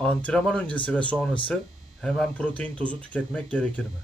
Antrenman öncesi ve sonrası hemen protein tozu tüketmek gerekir mi?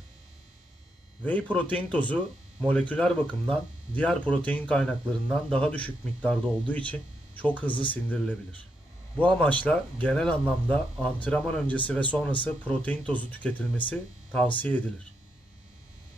Whey protein tozu moleküler bakımdan diğer protein kaynaklarından daha düşük miktarda olduğu için çok hızlı sindirilebilir. Bu amaçla genel anlamda antrenman öncesi ve sonrası protein tozu tüketilmesi tavsiye edilir.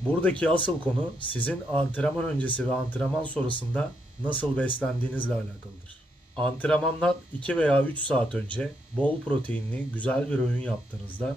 Buradaki asıl konu sizin antrenman öncesi ve antrenman sonrasında nasıl beslendiğinizle alakalıdır. Antrenmandan 2 veya 3 saat önce bol proteinli güzel bir öğün yaptığınızda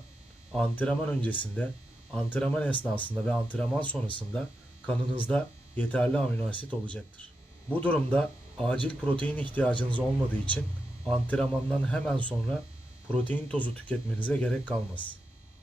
antrenman öncesinde, antrenman esnasında ve antrenman sonrasında kanınızda yeterli amino asit olacaktır. Bu durumda acil protein ihtiyacınız olmadığı için antrenmandan hemen sonra protein tozu tüketmenize gerek kalmaz.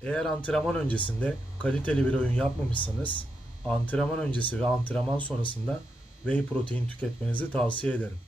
Eğer antrenman öncesinde kaliteli bir öğün yapmamışsanız antrenman öncesi ve antrenman sonrasında whey protein tüketmenizi tavsiye ederim.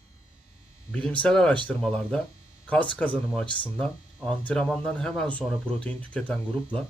Bilimsel araştırmalarda kas kazanımı açısından antrenmandan hemen sonra protein tüketen grupla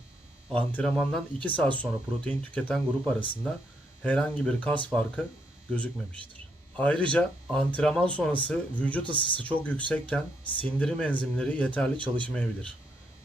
antrenmandan 2 saat sonra protein tüketen grup arasında herhangi bir kas farkı gözükmemiştir. Ayrıca antrenman sonrası vücut ısısı çok yüksekken sindirim enzimleri yeterli çalışmayabilir.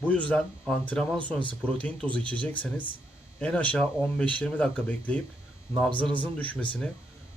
Bu yüzden antrenman sonrası protein tozu içecekseniz en aşağı 15-20 dakika bekleyip nabzınızın düşmesini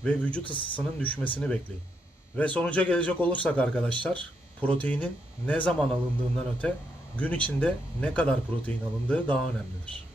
ve vücut ısısının düşmesini bekleyin. Ve sonuca gelecek olursak arkadaşlar, proteinin ne zaman alındığından öte gün içinde ne kadar protein alındığı daha önemlidir.